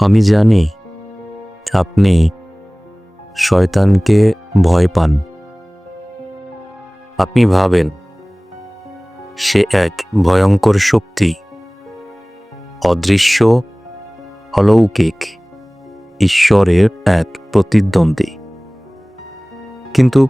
আমি জানি আপনি শয়তানকে ভয় পান। আপনি ভাবেন সে এক ভয়ঙ্কর শক্তি, অদৃশ্য, অলৌকিক, ঈশ্বরের এক প্রতিদ্বন্দ্বী। কিন্তু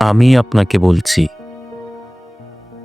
আমি আপনাকে বলছি,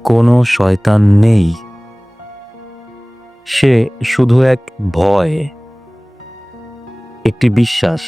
কোনো শয়তান নেই। সে শুধু এক ভয়। একটি বিশ্বাস,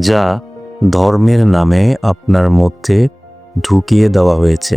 যা ধর্মের নামে আপনার মধ্যে ঢুকিয়ে দেওয়া হয়েছে।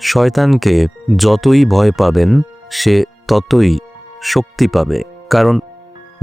শয়তানকে যতই ভয় পাবেন, সে ততই শক্তি পাবে, কারণ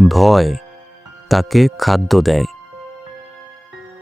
ভয় তাকে খাদ্য দেয়।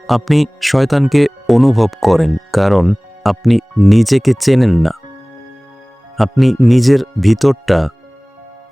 আপনি শয়তানকে অনুভব করেন, কারণ আপনি নিজেকে চেনেন না। আপনি নিজের ভিতরটা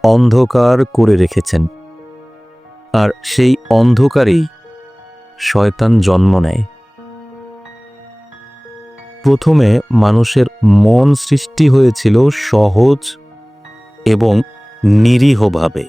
অন্ধকার করে রেখেছেন। আর সেই অন্ধকারেই শয়তান জন্ম নেয়। প্রথমে মানুষের মন সৃষ্টি হয়েছিল সহজ এবং নিরীহভাবে।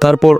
তারপর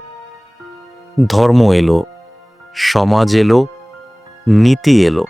ধর্ম এলো, সমাজ এলো, নীতি এলো।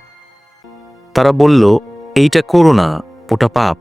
তারা বলল, এইটা করো না, ওটা পাপ।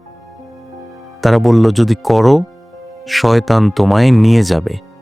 তারা বলল, যদি করো, শয়তান তোমায় নিয়ে যাবে।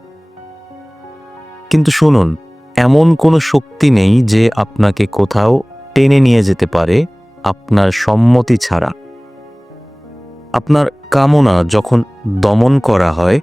কিন্তু শুনুন, এমন কোনো শক্তি নেই যে আপনাকে কোথাও টেনে নিয়ে যেতে পারে আপনার সম্মতি ছাড়া। আপনার কামনা যখন দমন করা হয়,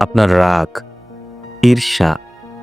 আপনার রাগ, ঈর্ষা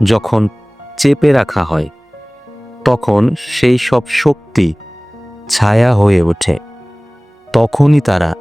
যখন চেপে রাখা হয়, তখন সেই সব শক্তি ছায়া হয়ে ওঠে। তখনই তারা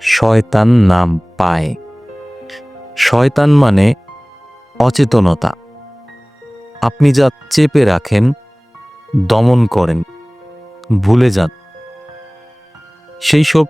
শয়তান নাম পায়। শয়তান মানে অচেতনতা। আপনি যা চেপে রাখেন, দমন করেন, ভুলে যান। সেই সব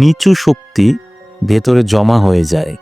নিচু শক্তি ভেতরে জমা হয়ে যায়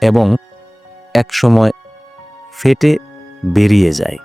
এবং একসময় ফেটে বেরিয়ে যায়।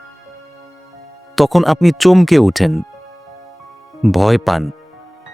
তখন আপনি চমকে ওঠেন ভয় পান,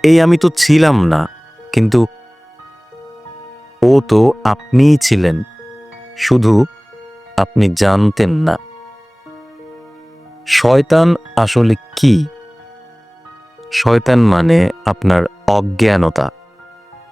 এই আমি তো ছিলাম না, কিন্তু ও তো আপনিই ছিলেন, শুধু আপনি জানতেন না। শয়তান আসলে কি? শয়তান মানে আপনার অজ্ঞানতা,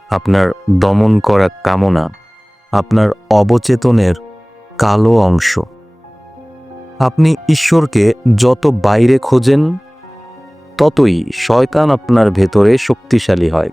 আপনার দমন করা কামনা, আপনার অবচেতনের কালো অংশ। আপনি ঈশ্বরকে যত বাইরে খোঁজেন, ততই শয়তান আপনার ভেতরে শক্তিশালী হয়।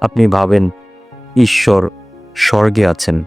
আপনি ভাবেন, ঈশ্বর স্বর্গে আছেন।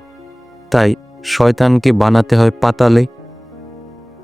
তাই শয়তানকে বানাতে হয় পাতালে।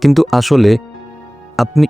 কিন্তু আসলে আপনি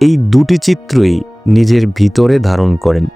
এই দুটি চিত্রই নিজের ভিতরে ধারণ করেন।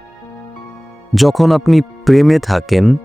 যখন আপনি প্রেমে থাকেন,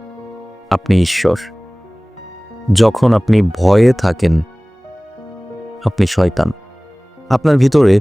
আপনি ঈশ্বর। যখন আপনি ভয়ে থাকেন, আপনি শয়তান। আপনার ভিতরে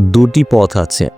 দুটি পথ আছে।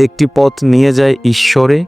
একটি পথ নিয়ে যায় ঈশ্বরে,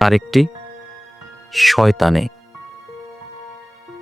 আরেকটি শয়তানে।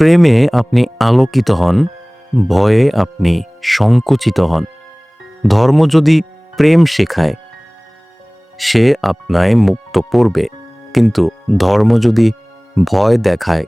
প্রেমে আপনি আলোকিত হন, ভয়ে আপনি সংকুচিত হন। ধর্ম যদি প্রেম শেখায়, সে আপনায় মুক্ত করবে। কিন্তু ধর্ম যদি ভয় দেখায়,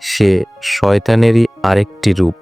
সে শয়তানেরই আরেকটি রূপ।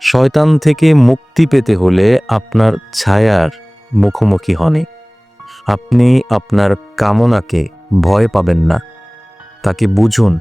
শয়তান থেকে মুক্তি পেতে হলে আপনার ছায়ার মুখোমুখি হনে। আপনি আপনার কামনাকে ভয় পাবেন না। তাকে বুঝুন,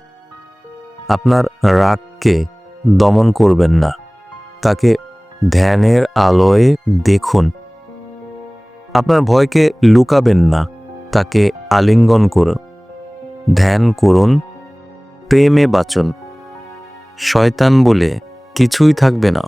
আপনার রাগকে দমন করবেন না। তাকে ধ্যানের আলোয় দেখুন। আপনার ভয়কে লুকাবেন না, তাকে আলিঙ্গন করুন, ধ্যান করুন, প্রেমে বাঁচুন। শয়তান বলে কিছুই থাকবে না।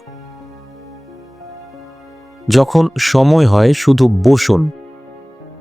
যখন সময় হয় শুধু বসুন,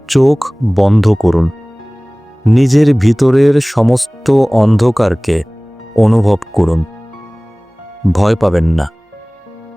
চোখ বন্ধ করুন। নিজের ভিতরের সমস্ত অন্ধকারকে অনুভব করুন। ভয় পাবেন না।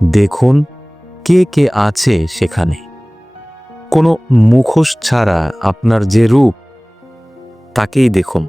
দেখুন কে কে আছে সেখানে। কোনো মুখোশ ছাড়া আপনার যে রূপ, তাকেই দেখুন।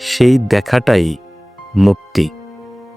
সেই দেখাটাই মুক্তি।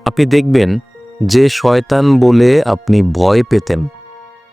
আপনি দেখবেন যে শয়তান বলে আপনি ভয় পেতেন,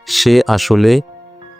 সে আসলে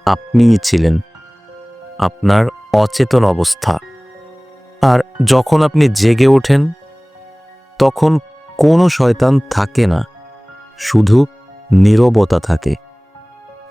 আপনিই ছিলেন। আপনার অচেতন অবস্থা। আর যখন আপনি জেগে ওঠেন, তখন কোনো শয়তান থাকে না। শুধু নীরবতা থাকে,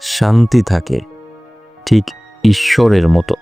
শান্তি থাকে, ঠিক ঈশ্বরের মতো।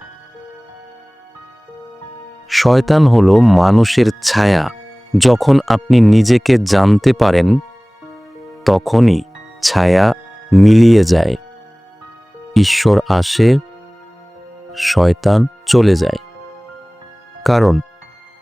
শয়তান হলো মানুষের ছায়া। যখন আপনি নিজেকে জানতে পারেন, তখনই ছায়া মিলিয়ে যায়। ঈশ্বর আসে, শয়তান চলে যায়। কারণ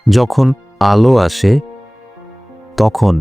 যখন আলো আসে তখন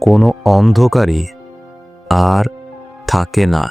কোনো অন্ধকারই আর থাকে না।